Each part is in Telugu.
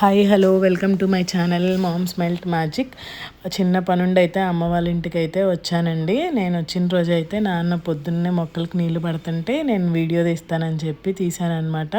Hi hello welcome to my channel mom smelt magic చిన్న పనుండి అయితే అమ్మ వాళ్ళ ఇంటికి అయితే వచ్చానండి. నేను వచ్చిన రోజు అయితే నాన్న పొద్దున్నే మొక్కలకు నీళ్ళు పడుతుంటే నేను వీడియో తీస్తానని చెప్పి తీశానమాట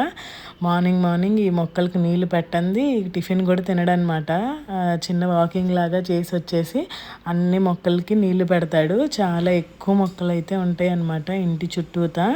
మార్నింగ్ మార్నింగ్ ఈ మొక్కలకు నీళ్ళు పెట్టండి టిఫిన్ కూడా తినడనమాట చిన్న వాకింగ్ లాగా చేసి వచ్చేసి అన్ని మొక్కలకి నీళ్ళు పెడతాడు. చాలా ఎక్కువ మొక్కలు అయితే ఉంటాయి అన్నమాట ఇంటి చుట్టూతా.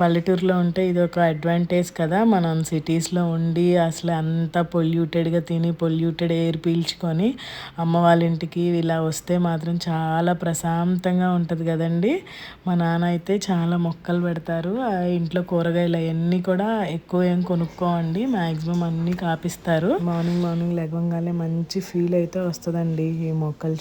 పల్లెటూరులో ఉంటే ఇది ఒక అడ్వాంటేజ్ కదా. మనం సిటీస్లో ఉండి అసలు అంత పొల్యూటెడ్గా తిని పొల్యూటెడ్ ఎయిర్ పీల్చుకొని అమ్మ వాళ్ళ ఇంటికి ఇలా వస్తే మాత్రం చాలా ప్రశాంతంగా ఉంటుంది కదండి. మా నాన్న అయితే చాలా మొక్కలు పెడతారు. ఆ ఇంట్లో కూరగాయలు అవన్నీ కూడా ఎక్కువ ఏం కొనుక్కోండి మ్యాక్సిమం అన్నీ కాపిస్తారు. మార్నింగ్ మార్నింగ్ లెగంగానే మంచి ఫీల్ అయితే వస్తుందండి. ఈ మొక్కలు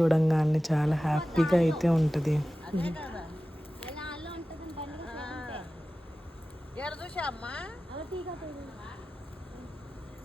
చూడంగానే చాలా హ్యాపీగా అయితే ఉంటుంది.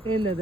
నేను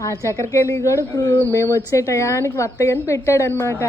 ఆ చక్కెరకేళి కూడా ఇప్పుడు మేము వచ్చే టయానికి వస్తాయని పెట్టాడు అనమాట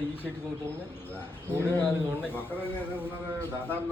ఈ మూడు నాలుగు ఉన్నాయి. మొక్కలు దాదాపు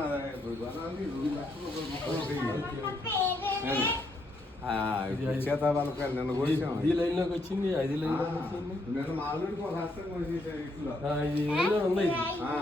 సీతాఫలకాయలు నిన్న కోసాం ఈ లైన్లోకి వచ్చింది అది లైన్లోకి వచ్చింది. నిన్న మా అల్లుడికి ఒక హస్తం కోసేసాను ఇంట్లో. ఆ, ఇది లైన్లో ఉంది. ఇది. ఆ,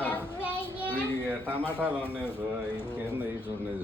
ఈ టమాటాలు ఉన్నాయి కింద ఇటు ఉన్నాయి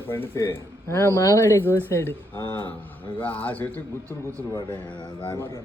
పండితే ఆ, మావాడే కోసాడు ఆ, ఇగో ఆ చెట్టు గుర్తులు గుర్తులు పడ్డాయి దానికి.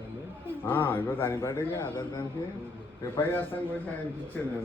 ఆ, ఇగో దాని అదే దానికి. పై ఆయనకి ఇచ్చాను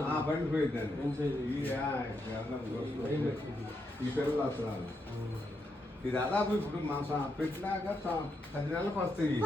ఈ పండిపోయిందండి ఆ, ఈ ఇది ఇప్పుడు పెట్టినాక పది నెలలకు వస్తాయి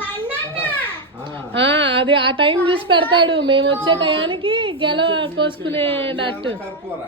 అది ఆ టైం చూసి పెడతాడు. మేము వచ్చే టయానికి గెల ఇది కర్పూర.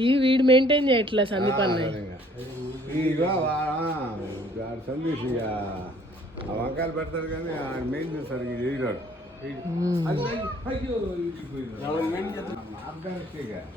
ఈ వీడు మెయింటైన్ చేయట్లే సందీప్ సందేశ్ ఇక ఆ వంకాయలు పెడతాడు కానీ ఆయన మెయిన్ చేస్తాడు ఇది ఇక.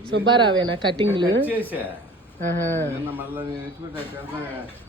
సుబ్బారావేనా కటింగ్లు? కట్ చేసా నిన్న మళ్ళీ నేను ఎత్తుకుంటే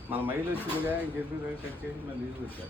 మన మైలు వచ్చిందిగా ఇంకెప్పుడు కట్ చేసి మళ్ళీ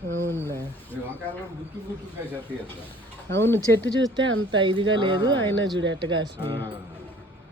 అవునులే. ఈ వంకాయలు గుర్తు గుర్తుగా చెత్త అట్లా అవును చెట్టు చూస్తే అంత ఇదిగా లేదు అయినా చూడు ఎట్టగా ఆ.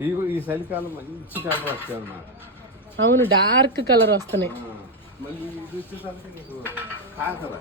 ఈ చలికాలం మంచి కలర్ వస్తాయి అన్నమాట. అవును డార్క్ కలర్ వస్తున్నాయి. మళ్ళీ ఇది వచ్చేసరికి నీకు కాకర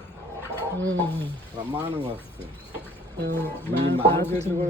బ్రహ్మాండంగా వస్తాయి.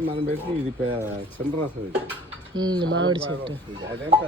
మనం పెట్టి ఇది ఉమ్, మామిడి చెట్టు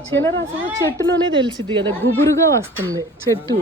చిన్నరసము చెట్టులోనే తెలిసిద్ది కదా గుబురుగా వస్తుంది చెట్టు.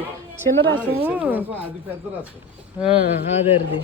ఆ, అదరిది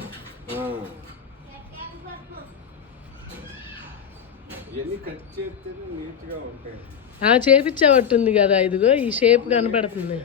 చేపించబట్టుంది కదా ఇదిగో ఈ షేప్ కనపడుతుంది.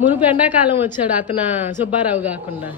మునుపు ఎండాకాలం వచ్చాడు అతను సుబ్బారావు కాకుండా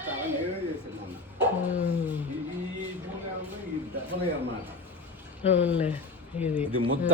చాలా నేనే చేశాను మొన్న ఉమ్, ఈ ఈ భూమి అంతా ఈ దెబ్బలే అన్నమాట అవునులే ఇది. ఇది ముద్ద.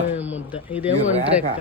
ఇదేమో ఇది ఒంటి రేఖ. రెక్క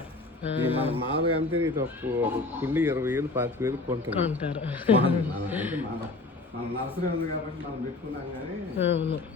ఇది మన మామూలుగా అంతే ఇది ఒక ఒక కుండి ఇరవై వేలు పాతిక వేలు కొంటుంది అంటారు మన నర్సరీ ఉంది కాబట్టి మనం పెట్టుకున్నాం కానీ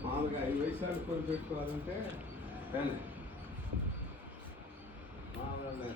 మామూలుగా ఐదు వయసాలు కొని పెట్టుకోవాలంటే కానీ మామూలుగా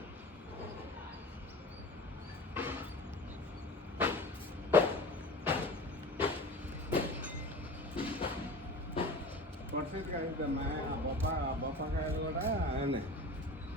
లేదు. కొట్టసేటికి అయిద్దమ్మా ఆ బొప్ప ఆ బొప్పకాయలు కూడా ఆయనే.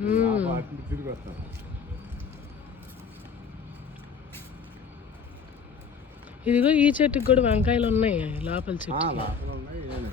ఉమ్, అటు తిరిగి వస్తాం. ఇదిగో ఈ చెట్టుకి కూడా వంకాయలు ఉన్నాయి లోపల చెట్టు లోపల ఉన్నాయి ఏనే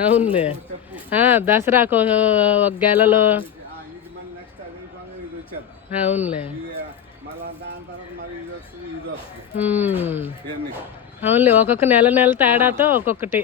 అవునులే. దసరాకు ఒక గెలలో. అవునులే. అవునులే ఒక్కొక్క నెల నెల తేడాతో ఒక్కొక్కటి.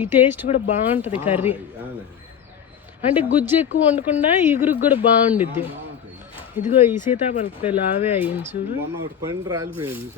ఈ టేస్ట్ కూడా బాగుంటది కర్రీ. అంటే గుజ్జు ఎక్కువ వండకుండా ఇగురుకు కూడా బాగుండిద్ది. ఇదిగో ఈ సీతాఫలకాయ లావే అయ్యింది చూడు. పండు రాలిపోయింది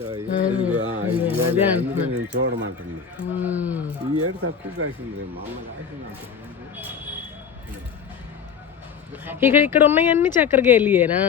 చూడమంటుంది. ఈ ఏడు తక్కువ కాసింది. ఇక్కడ ఇక్కడ ఉన్నాయన్నీ చక్కెరకేలియేనా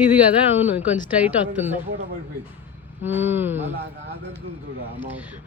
ఇది కదా అవును కొంచెం టైట్ వస్తుంది.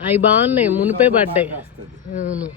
అవి బాగున్నాయి మునిపే పడ్డాయి. అవును.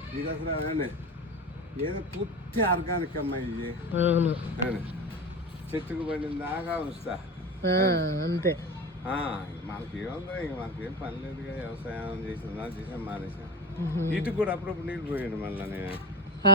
ఏదో పూర్తి ఆర్గానిక్ అమ్మాయి అవును. చెట్టుకు పడిన దాకా వస్తా. అంతే. మనకి ఏముందో ఇంక మనకి ఏం పని లేదుగా వ్యవసాయం చేసిందా చేసాం మానేసాం. ఇటు కూడా అప్పుడప్పుడు నీళ్ళు పోయాడు మళ్ళీ నేను. ఆ,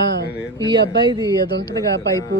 ఈ అబ్బాయిది అది ఉంటదిగా పైపు.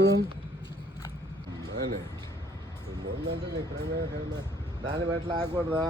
దాన్ని బట్టి ఆగకూడదా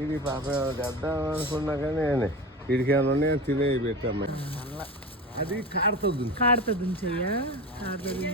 ఇది పాప చేద్దాం అనుకున్నా కానీ వీడికి ఏమైనా ఉన్నాయో తినే పెట్టామ్మా. అది కారుతుంది కాడుతుంది చెయ్యా కాడుతుంది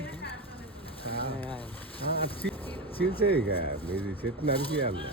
చీల్చేయి ఇక. మీది చెట్టు నరికేయాలి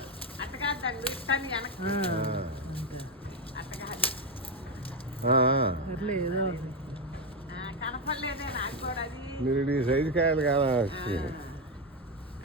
మీరు ఈ సైజు కాయలు కాదా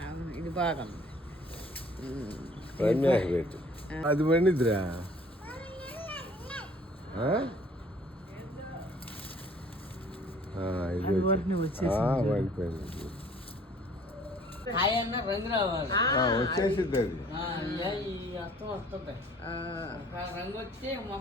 అవును ఇది బాగుంది పెట్టు అది పండిద్దిరా ఇది వాటిని వచ్చి ఆ, పండిపోయింది ఆయన రంగు రావాలి ఆ, వచ్చేసిద్ది అది.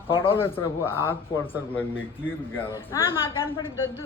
పొడవలు వచ్చినప్పుడు ఆకు కొడతారు మరి మీకు క్లియర్ కాదు ఆ, మాకు కనపడింది వద్దు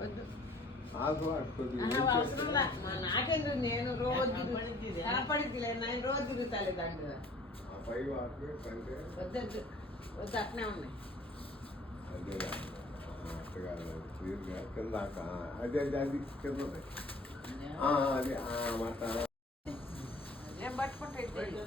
వద్దు. ఆకు నాకెందుకు నేను రోజు కనపడిద్దిలే నేను రోజు తిరుగుతాలే ఆకు కంటే వద్దొద్దు వద్దు అట్నే ఉన్నాయి అట్టగా క్లియర్గా కింద అది అది అది కింద ఉంది. ఆ, అది ఆ, మాట నేను పట్టుకుంటా ఇటు.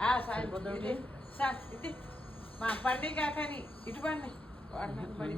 ఆ, సార్ ఇది. సార్ ఇది మా పండి కాకని ఇటు పండి వాడు నాకు పడి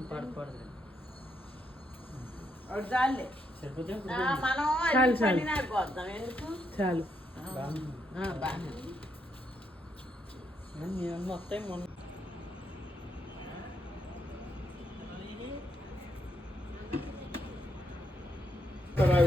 వాడు చాలులే సరిపోతే ఆ, మనం చాలు, అది చాలు. పండినా కోద్దాం ఎందుకు చాలు ఆ, బాగానే ఉంది. నేను మొత్తం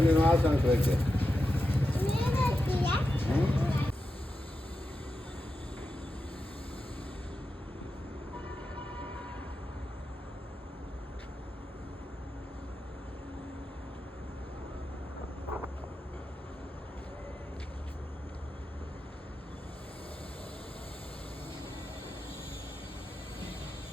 ನಿನ್ನ ಆಸನ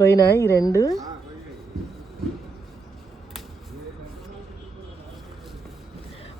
పోయినా ఈ రెండు?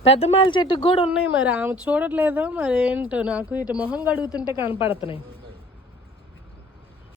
పెద్దమాల చెట్టుకు కూడా ఉన్నాయి మరి. ఆమె చూడట్లేదో? మరి ఏంటో నాకు ఇటు మొహం కడుగుతుంటే కనపడుతున్నాయి.